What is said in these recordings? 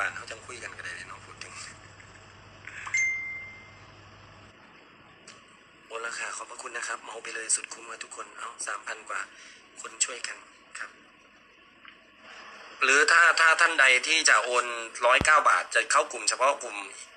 บ้านเขาจังคุยกันก็ได้เลยเนาะพูดถึงโอนราคาขอบพระคุณนะครับเมาไปเลยสุดคุ้มกับทุกคนเอาสามพันกว่าคนช่วยกันครับ หรือถ้าถ้าท่านใดที่จะโอนร้อยเก้าบาท จะเข้ากลุ่มเฉพาะกลุ่ม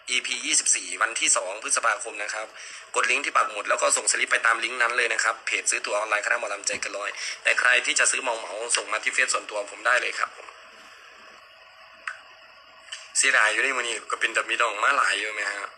EP 24 วันที่ 2 พฤษภาคมนะครับ กดลิงก์ที่ปักหมุดแล้วก็ส่งสลิปไปตามลิงก์นั้นเลยนะครับ เพจซื้อตั๋วออนไลน์คณะหมอลำใจกันลอย แต่ใครที่จะซื้อเหมาเหมาๆส่งมาที่เฟซส่วนตัวผมได้เลยครับผม สียดายอยู่ในมือนี้ก็เป็นแต่มีดองมาหลายอยู่ไหมฮะ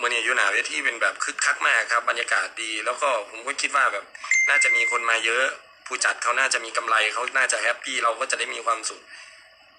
มือนี้อยู่หนาเวทีเป็นแบบคึกคักมากครับ บรรยากาศดี แล้วก็ผมก็คิดว่าแบบน่าจะมีคนมาเยอะ ผู้จัดเขาน่าจะมีกำไรเขาน่าจะแฮปปี้เราก็จะได้มีความสุข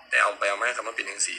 แต่เอาไปเอามาครับมันเป็นอย่งสี่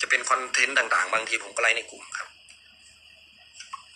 จะเป็นคอนเทนต์ต่าง ๆ บางทีผมก็ไลฟ์ในกลุ่มครับ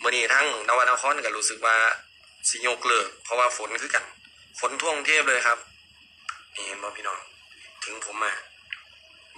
มื่อนี้ทั้งนวนาครก็รู้สึกว่าสิโยกเลิกเพราะว่าฝนคือกัน ฝนท่วงเทพเลยครับ นี่เห็นบ่พี่น้อง ถึงผมมา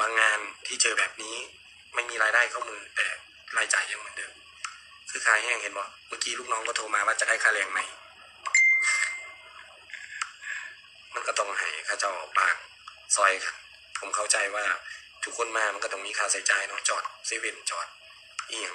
บางงานที่เจอแบบนี้ ไม่มีรายได้เข้ามือแต่รายจ่ายยังเหมือนเดิม คือค่าแห้งเห็นบ่เมื่อกี้ลูกน้องก็โทรมาว่าจะได้ค่าแรงไหมมันก็ต้องให้ค่าเจ้าบางซอยกันผมเข้าใจว่าทุกคนมามันก็ต้องมีค่าใช้จ่ายเนาะจอดเซเว่นจอดเอียง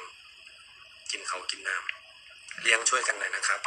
กินเขากินน้ำเลี้ยงช่วยกันหน่อยนะครับ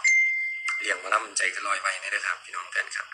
เลี้ยงมาล่ำใจกันลอยไว้นี่นะครับ พี่น้องแฟนครับ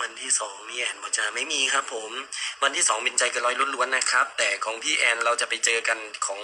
วันที่สองมีแอนบอจาไม่มีครับ ผม วันที่สองเป็นใจกันลอยล้วนๆนะครับ แต่ของพี่แอนเราจะไปเจอกันของ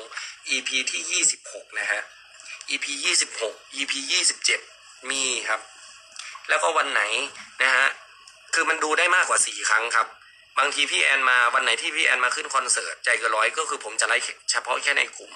EP ที่ยี่สิบหกนะฮะ EP ยี่สิบหก EP ยี่สิบเจ็ดมีครับ แล้วก็วันไหนนะฮะคือมันดูได้มากกว่าสี่ครั้งครับ บางทีพี่แอนมาวันไหนที่พี่แอนมาขึ้นคอนเสิร์ตใจกินร้อยก็คือผมจะไลฟ์เฉพาะแค่ในกลุ่ม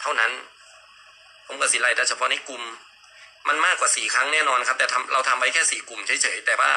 เท่านั้น ผมก็สิไลฟ์แต่เฉพาะในกลุ่ม มันมากกว่าสี่ครั้งแน่นอนครับ แต่ทำเราทำไว้แค่สี่กลุ่มเฉยๆแต่ว่า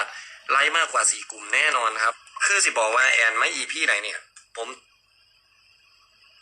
ไลฟ์มากกว่าสี่กลุ่มแน่นอนครับ คือสิบอกว่าแอนไม่ EP ไหนเนี่ย ผม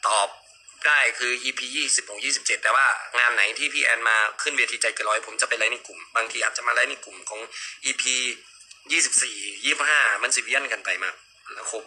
ตอบได้คือ EP ยี่สิบหกยี่สิบเจ็ดแต่ว่างานไหนที่พี่แอนมาขึ้นเวทีใจเกินร้อยผมจะไปไลฟ์ในกลุ่ม บางทีอาจจะมาไลฟ์ในกลุ่มของ EP ยี่สิบสี่ยี่ห้ามันสิเวียนกันไปมาแล้วครบ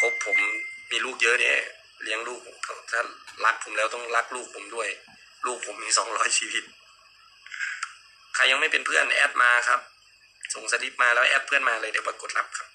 ครบผมมีลูกเยอะเนี่ยเลี้ยงลูกถ้ารักผมแล้วต้องรักลูกผมด้วย ลูกผมมีสองร้อยชีวิต ใครยังไม่เป็นเพื่อนแอดมาครับ ส่งสลิปมาแล้วแอดเพื่อนมาเลยเดี๋ยวปรากฏรับครับ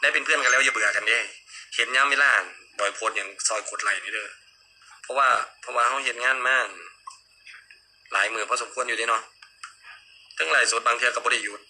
ได้เป็นเพื่อนกันแล้วอย่าเบื่อกันเด้เห็นย่ามไม่ล่านบ่อยโพสต์อย่างซอยกดไหลนี่เด้อเพราะว่าเพราะว่าเขาเห็นงานมาก หลายมือพอสมควรอยู่ด้เนาะทั้งไหลสดบางเทีก็บ่ได้หยุด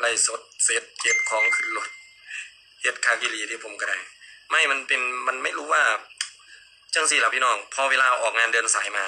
ไล่สดเสร็จเก็บของขึ้นรถเฮ็ดคากิรีที่ผมก็ได้ ไม่มันเป็นมันไม่รู้ว่าจังสี่หล่ะพี่น้อง พอเวลาออกงานเดินสายมา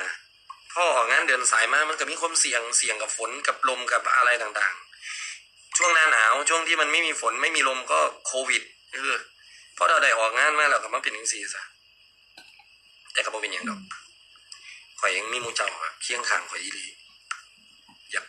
พอออกงานเดินสายมามันก็มีความเสี่ยงเสี่ยงกับฝนกับลมกับอะไรต่างๆ ช่วงหน้าหนาวช่วงที่มันไม่มีฝนไม่มีลมก็โควิดเออเพราะเราได้ออกงานมาแล้วก็มาเป็นอย่างสี่ซะแต่ก็บ่เป็นอย่างดอกข่อยยังมีมูเจ้าอะเคียงข้างข่อยอีหลีอยาก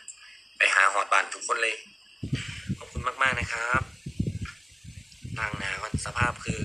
ไปหาหอดบานทุกคนเลย ขอบคุณมาก ๆ นะครับทางหนาวันสภาพคือ